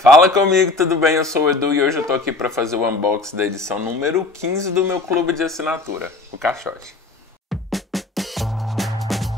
Fala comigo, tudo bem? Eu sou o Edu e hoje eu tô aqui para fazer o unboxing da edição número 15 do meu clube de assinatura, o Caixote.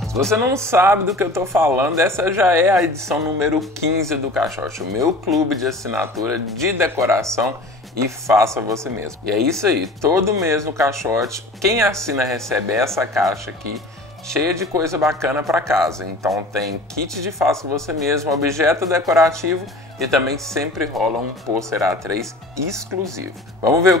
Se você não sabe do que eu tô falando, essa já é a edição número 15 do Caixote, o meu clube de assinatura de decoração e faça você mesmo. E é isso aí, todo mês no Caixote, quem assina recebe essa caixa aqui cheia de coisa bacana para casa. Então tem kit de faça você mesmo, objeto decorativo e também sempre rola um pôster A3 exclusivo. Vamos ver o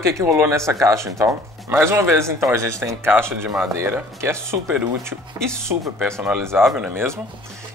que, que rolou nessa caixa então. Mais uma vez então a gente tem caixa de madeira, que é super útil e super personalizável, não é mesmo?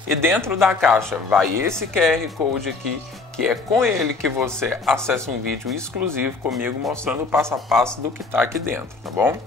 E dentro da caixa vai esse QR Code aqui, que é com ele que você acessa um vídeo exclusivo comigo mostrando o passo a passo do que está aqui dentro, tá bom?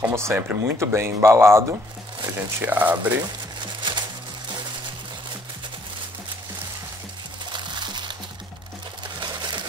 Como sempre, muito bem embalado. A gente abre.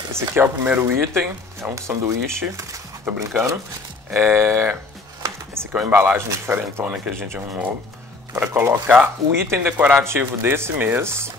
Esse aqui é o primeiro item, é um sanduíche, tô brincando. É... Esse aqui é uma embalagem diferentona que a gente arrumou para colocar o item decorativo desse mês,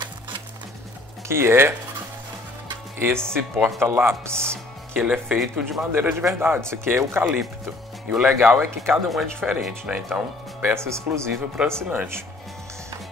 que é esse porta-lápis, que ele é feito de madeira de verdade, isso aqui é eucalipto. E o legal é que cada um é diferente, né? Então, peça exclusiva para assinante.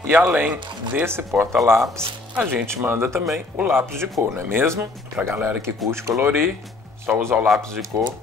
E além desse porta-lápis, a gente manda também o lápis de cor, não é mesmo? Para galera que curte colorir, só usar o lápis de cor,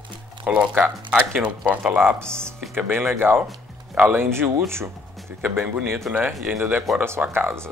colocar aqui no porta-lápis, fica bem legal. Além de útil, fica bem bonito, né? E ainda decora a sua casa.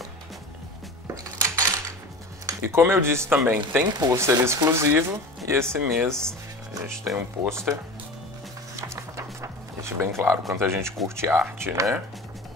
E como eu disse também, tem pôster exclusivo e esse mês a gente tem um pôster Deixa bem claro quanto a gente curte arte, né?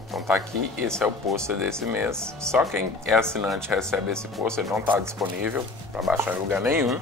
Então tá aqui, esse é o pôster desse mês. Só quem é assinante recebe esse pôster, não está disponível para baixar em lugar nenhum.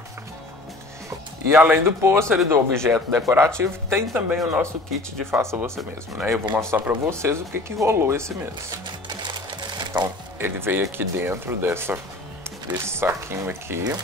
E além do pôster e do objeto decorativo, tem também o nosso kit de faça você mesmo, né? Eu vou mostrar para vocês o que, que rolou esse mês. Então, ele veio aqui dentro dessa, desse saquinho aqui.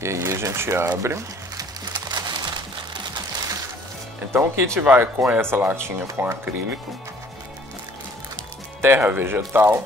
E aí a gente abre. Então o kit vai com essa latinha com acrílico, terra vegetal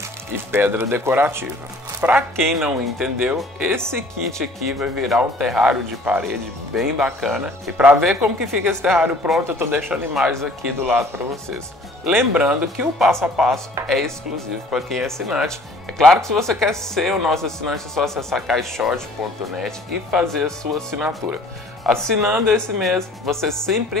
e pedra decorativa. Para quem não entendeu, esse kit aqui vai virar um terrário de parede bem bacana. E para ver como que fica esse terrário pronto, eu estou deixando imagens aqui do lado para vocês. Lembrando que o passo a passo é exclusivo para quem é assinante. É claro que se você quer ser o nosso assinante, é só acessar caixote.net e fazer a sua assinatura. Assinando esse mês, você sempre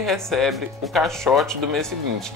recebe o caixote do mês seguinte.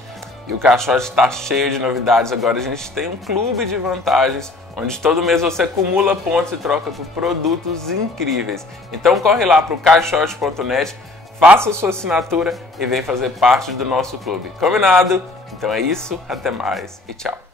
E o caixote está cheio de novidades. Agora a gente tem um clube de vantagens, onde todo mês você acumula pontos e troca por produtos incríveis. Então corre lá para o caixote.net, faça sua assinatura e vem fazer parte do nosso clube. Combinado? Então é isso, até mais e tchau.